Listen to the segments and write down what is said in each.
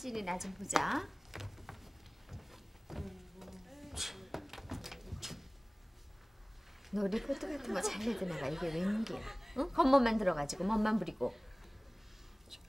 사진이 나 좀 보자. 너 리포트 같은 거 잘 내드나봐. 이게 웬일이야? 응? 겉멋만 들어가지고 멋만 부리고.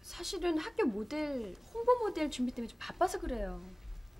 사실은 학교 모델 홍보 모델 준비 때문에 좀 바빠서 그래요.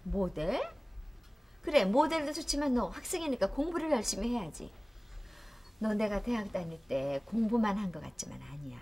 모델? 그래 모델도 좋지만 너 학생이니까 공부를 열심히 해야지. 너 내가 대학 다닐 때 공부만 한 것 같지만 아니야.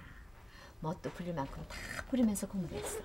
뭣도 부릴 만큼 다 부리면서 공부했어.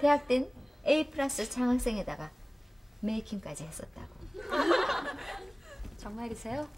대학 땐 A 플러스 장학생에다가 메이킹까지 했었다고. 정말이세요?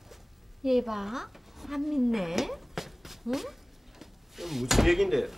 얘 봐. 안 믿네. 응? 무슨 얘긴데?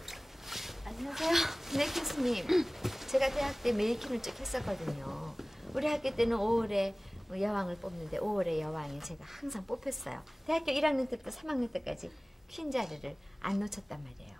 안녕하세요. 네 교수님. 제가 대학 때 메이킹을 쭉 했었거든요. 우리 학교 때는 5월에 여왕을 뽑는데 5월의 여왕에 제가 항상 뽑혔어요. 대학교 1학년 때부터 3학년 때까지 퀸 자리를 안 놓쳤단 말이에요.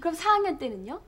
그럼 4학년 때는요?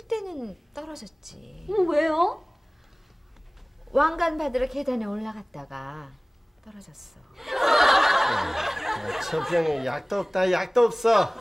그때는 떨어졌지. 어, 왜요? 왕관 받으러 계단에 올라갔다가 떨어졌어. 천평에 약도 없다 약도 없어.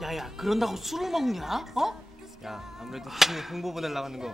야야 그런다고 술을 먹냐? 어? 야 아무래도 팀이 홍보 보낼 나가는 거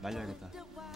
말려야겠다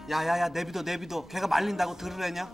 야야야 내비둬 내비둬 걔가 말린다고 들으려냐?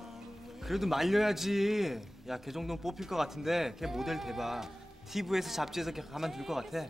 그래도 말려야지 야 걔 정도는 뽑힐 것 같은데 걔 모델 대박 TV에서 잡지에서 걔 가만둘 것 같아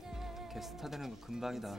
걔 스타 되는 거 금방이다.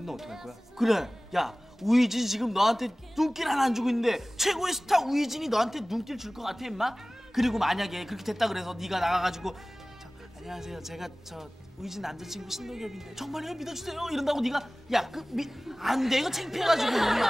너 어떡할 거야? 그래 야 우이진 지금 너한테 눈길 하나 안 주고 있는데 최고의 스타 우이진이 너한테 눈길 줄 것 같아 임마? 그리고 만약에 그렇게 됐다 그래서 네가 나가가지고 저, 안녕하세요. 제가 저 우이진 남자친구 신동엽인데 정말요 믿어주세요. 이런다고 네가 야그안돼. 이거 창피해가지고 임마.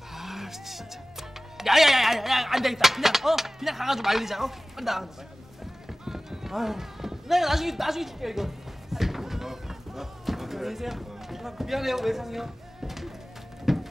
아 진짜. 야야야야야 안 되겠다. 그냥 어? 그냥 가가지고 말리자 어? 간다 아유 내가 나중에 나중에 줄게 이거 아, 미안해요 외상이요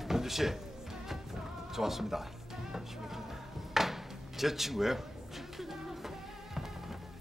연주 씨, 저 왔습니다. 제 친구예요.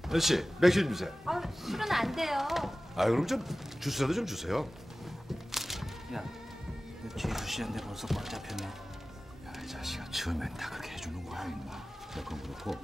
연주 씨, 맥주 좀 주세요. 아, 술은 안 돼요. 아, 그럼 좀 주스라도 좀 주세요. 야, 너 죄수 씨한테 벌써 꽉 잡혔네. 야, 이 자식아 처음엔 다 그렇게 해주는 거야 임마. 야, 그건 그렇고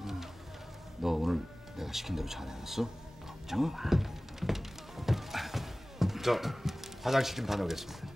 너 오늘 내가 시킨 대로 잘 해놨어? 걱정 마. 저 화장실 좀 다녀오겠습니다.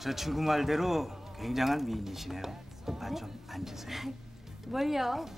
저 친구 말대로 굉장한 미인이시네요. 아, 좀 앉으세요. 뭘요?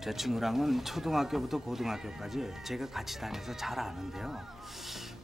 저 친구랑은 초등학교부터 고등학교까지 제가 같이 다녀서 잘 아는데요.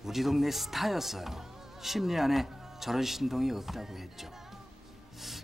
우리 동네 스타였어요. 심리 안에 저런 신동이 없다고 했죠.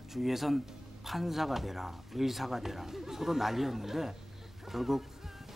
주위에선 판사가 되라, 의사가 되라 서로 난리였는데 결국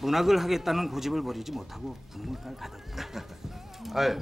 문학을 하겠다는 고집을 버리지 못하고 국문과를 가더라고요. 아,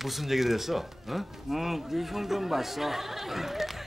무슨 얘기를 했어? 어? 응, 네형 좀 봤어.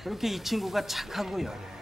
그렇게 이 친구가 착하고 여려요.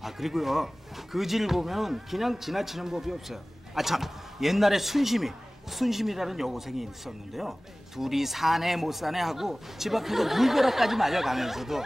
아 그리고요, 그지를 보면 그냥 지나치는 법이 없어요. 아 참, 옛날에 순심이, 순심이라는 여고생이 있었는데요. 둘이 사내 못 사내 하고 집 앞에서 물벼락까지 말려가면서도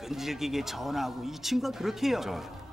끈질기게 전화하고 이 친구가 그렇게 해요.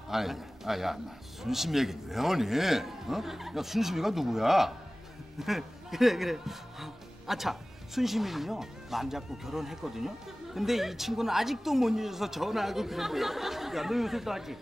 저, 아니, 아, 야, 나 순심 얘기 왜 하니? 어? 야, 순심이가 누구야? 그래 그래. 아차 순심이는요 맘 잡고 결혼했거든요. 근데 이 친구는 아직도 못 잊어서 전화하고 그런데요. 야 너 요새 또 하지?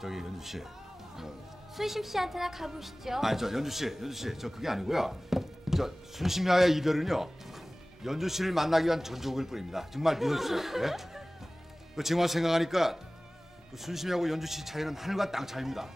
저기 연주 씨. 순심 씨한테나 가보시죠. 아니, 저 연주 씨, 연주 씨, 저 그게 아니고요. 저 순심이와의 이별은요. 연주 씨를 만나기 위한 전조국일 뿐입니다. 정말 믿어주세요. 예? 그 지금 생각하니까 그 순심이하고 연주 씨 차이는 하늘과 땅 차이입니다.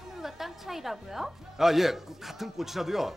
하늘과 땅 차이라고요? 아, 예. 그 같은 꽃이라도요.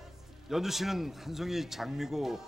연주 씨는 한 송이 장미고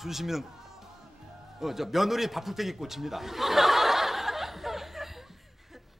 순심이는 어, 저 며느리 바풀떼기 꽃입니다.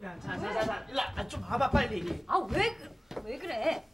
야 자 자 자 자 일로 와. 좀 봐봐 빨리. 아, 왜, 그, 왜 그래?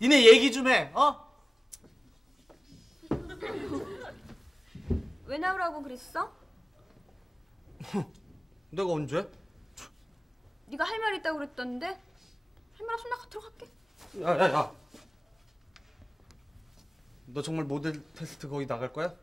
니네 얘기 좀 해. 어? 왜 나오라고 그랬어? 내가 언제? 네가 할 말 있다고 그랬던데? 할 말 없으면 나 들어갈게. 야야야 너 정말 모델 테스트 거기 나갈 거야?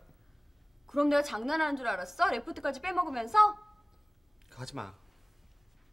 그럼 내가 장난하는 줄 알았어? 레포트까지 빼먹으면서? 가지마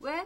왜?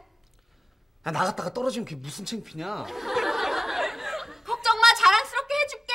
야 나갔다가 떨어지면 그게 무슨 창피냐 걱정 마, 자랑스럽게 해줄게.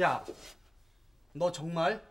야, 너 정말?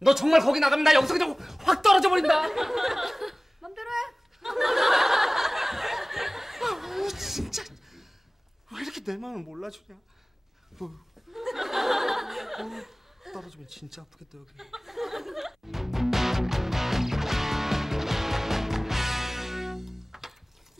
너 정말 거기 나가면 나 여기서 그냥 확 떨어져 버린다. 맘대로 해. 진짜. 와왜 이렇게 내 마음을 몰라주냐? 어, 어, 떨어지면 진짜 아프겠다 여기.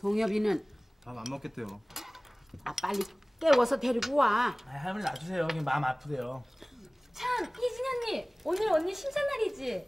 동엽이는 밥 안 먹겠대요. 아 빨리 깨워서 데리고 와. 아, 할머니 놔주세요. 그냥 마음 아프대요. 참, 희진 언니, 오늘 언니 심사 날이지?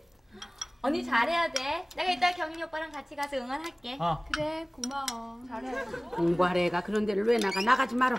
언니 잘해야 돼. 내가 이따 경인이 오빠랑 같이 가서 응원할게. 어. 그래, 고마워. 잘해. 공부하래 가 그런 데를 왜 나가 나가지 말어.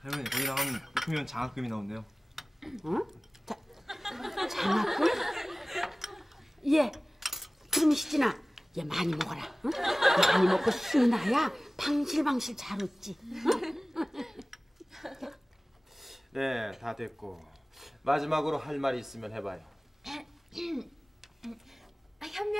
할머니 거기 나가면 높으면 장학금이 나온대요. 응? 자, 장학금? 예. 그러면 희진아, 얘 많이 먹어라. 응? 많이 먹고 힘이 나야 방실방실 잘 웃지. 네, 다 됐고 마지막으로 할 말이 있으면 해봐요.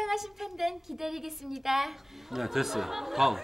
아, 현명하신 판단 기다리겠습니다. 네 됐어요. 다음.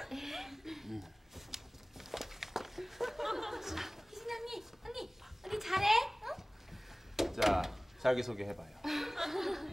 희진 언니, 언니, 언니 잘해? 어? 자, 자기 소개 해봐요.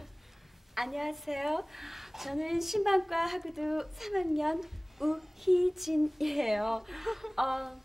안녕하세요. 저는 신방과 학우도 3학년 우희진이에요. 어,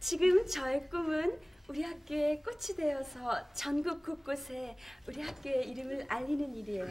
지금 저의 꿈은 우리 학교의 꽃이 되어서 전국 곳곳에 우리 학교의 이름을 알리는 일이에요.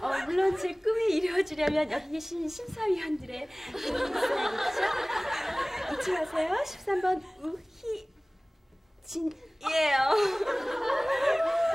어, 물론 제 꿈이 이루어지려면 여기 계신 심사위원들의 도움이 있어야겠죠? 잊지 마세요. 13번 우희 진이에요.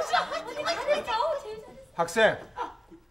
잘했어, 제일 잘했어. 학생,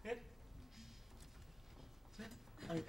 예,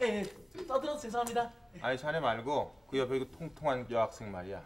예, 떠들어서 죄송합니다. 아니 자네 말고 그 옆에 그 통통한 여학생 말이야.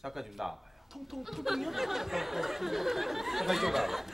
잠깐 좀 나와봐요. 통통 통통이요? 잠깐 이쪽 와.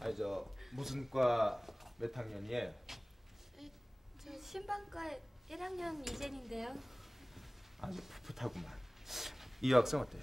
아니 저 무슨 과 몇 학년이에요? 저 신방과 1학년 이젠인데요. 아주 풋풋하구만. 이 여학생 어때요?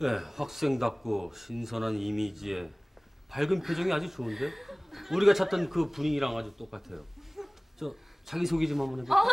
네 학생답고 신선한 이미지에 밝은 표정이 아주 좋은데 우리가 찾던 그 분위기랑 아주 똑같아요. 저 자기 소개 좀 한번 해볼까? 어,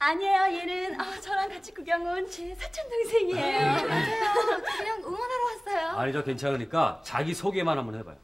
아니에요. 얘는 어, 저랑 같이 구경 온 제 사촌 동생이에요. 맞아요. 그냥 응원하러 왔어요. 아니죠 괜찮으니까 자기 소개만 한번 해봐요.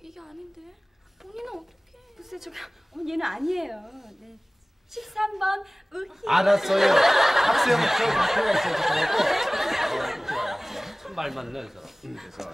이게 아닌데. 본인은 어떻게? 글쎄 저기 어, 얘는 아니에요. 네. 13번 우희. 알았어요. 학생 저 학교가 있어요. 좋아요. 참말 맞네 이 사람. 그래서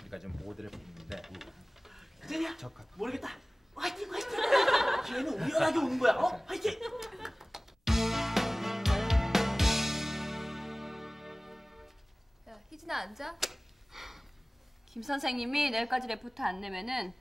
우리가 좀 모델을 보는데 제니야. 모르겠다. 기회는 우연하게 오는 거야. 어, 화이팅. 야, 희진아 앉아. 김 선생님이 내일까지 레포트 안 내면은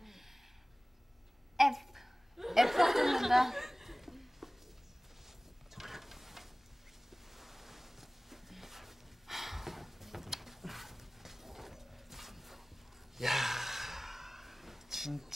F F로 끊는다.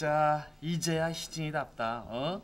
진짜 이제야 희진이답다. 어?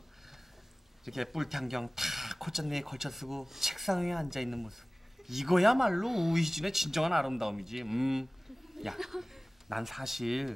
이렇게 뿔탕경 다 콧잔내에 걸쳐 쓰고 책상 위에 앉아 있는 모습. 이거야말로 우희진의 진정한 아름다움이지. 음. 야, 난 사실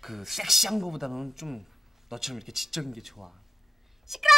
그 섹시한 거보다는 좀 너처럼 이렇게 지적인 게 좋아. 시끄러!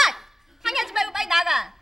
방해하지 말고 빨리 나가.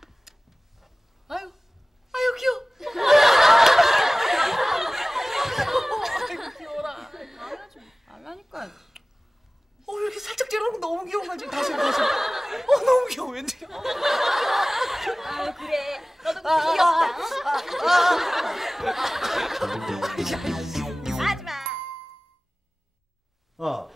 아,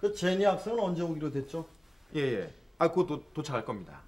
그 제니 학생은 언제 오기로 됐죠? 예, 예. 아, 곧 도, 도착할 겁니다.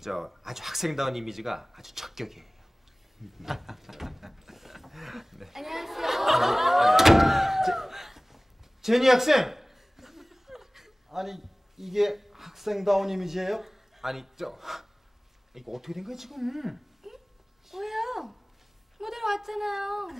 저 아주 학생다운 이미지가 아주 적격이에요. 안녕하세요. 제니 학생. 아니 이게 학생다운 이미지예요? 아니 저 이거 어떻게 된 거야 지금? 뭐예요? 모델 왔잖아요.